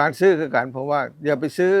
การซื้อคือกันเพราะว่าอย่าไปซื้อ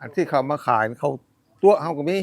อันที่เขามาขายเขาตัวเขาก็มี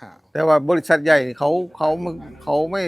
ครับแต่ว่าบริษัทใหญ่นี่เขาเขามึงเขาไม่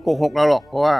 โกหกเราหรอก เพราะว่า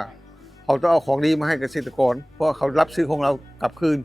เขาต้องเอาของดีมาให้เกษตรกร เพราะว่าเขารับซื้อของเรากลับคืน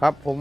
ครับผม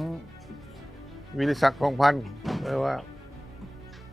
วิริศักดิ์ทองพันธ์แปลว่า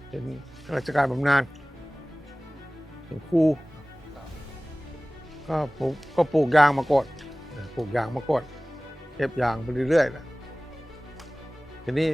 เป็นข้าราชการบำนาญเป็นครู ก็ปลูกก็ปลูกยางมาก่อนปลูกยางมาก่อนเก็บยางไปเรื่อยๆนะทีนี้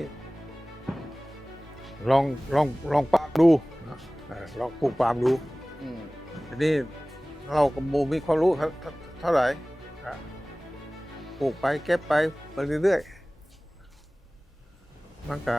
ลองลองลองปาล์มดูนะเออลองปลูกปาล์มดูอืมทีนี้เราก็โมมีความรู้เท่าเท่าเท่าไหร่อะปลูกไปเก็บไปไปเรื่อยๆมันก็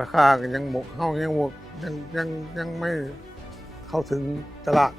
ราคาก็ยังหมกเฮายังหมกยังยังยังไม่เข้าถึงตลาด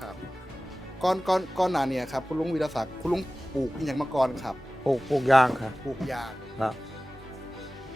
ครับ ก่อนก่อนก่อนหน้าเนี่ยครับคุณลุงวีรศักดิ์คุณลุงปลูกอีหยังมาก่อนครับปลูกปลูกยางค่ะปลูกยางครับ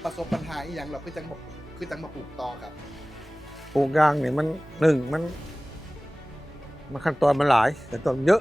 ประสบปัญหาอีหยังเราคือจังมาคือจังมาปลูกต่อครับ ปลูกยางนี่มันหนึ่งมัน มันขั้นตอนมันหลายขั้นตอนเยอะ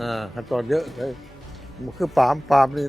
อ่าขั้นตอนเยอะเลยมันคือปาล์มปาล์มนี่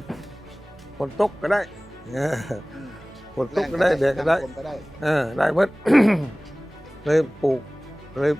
ฝนตกก็ได้เอออืมฝนตกก็ได้แดดก็ได้ฝนก็ได้ เออได้หมดเลยปลูกเลย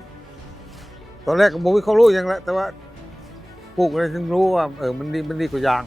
ตอนแรกก็บอกว่าเขารู้อย่างแหละแต่ว่าปลูกเลยถึงรู้ว่าเออมันดีมันดีกว่ายาง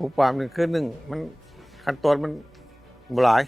ปลูกปาล์มหนึ่งคือหนึ่งมันขั้นตอนมันบ่หลาย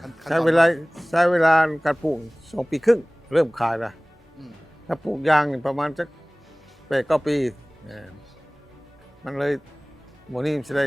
ขั้นขั้นตอนใช้เวลาใช้เวลาการปลูกสองปีครึ่ง เริ่มขายละอืมถ้าปลูกยางนี่ประมาณสักแปดเก้าปีเออมันเลยโมนี่จะได้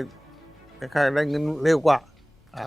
คล้ายๆได้เงินเร็วกว่า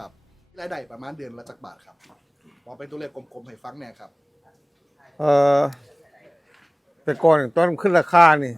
ครับรายได้ประมาณเดือนละจักบาทครับพอเป็นตัวเลขกลมๆให้ฟังเนี่ยครับ เออแต่ก่อนตอนขึ้นราคานี่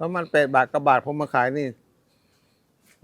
ประมาณแปดบาทกับบาทผมมาขายนี่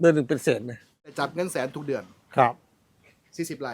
เดือนหนึ่งเป็นเศษนะได้จับเงินแสนทุกเดือนครับ40ไร่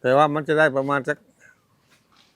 แต่ว่ามันจะได้ประมาณสัก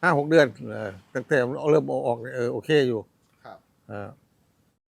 ห้าหกเดือนเออตั้งแต่มันเริ่มเอาออกเนี่ยเออโอเคอยู่ครับ เออ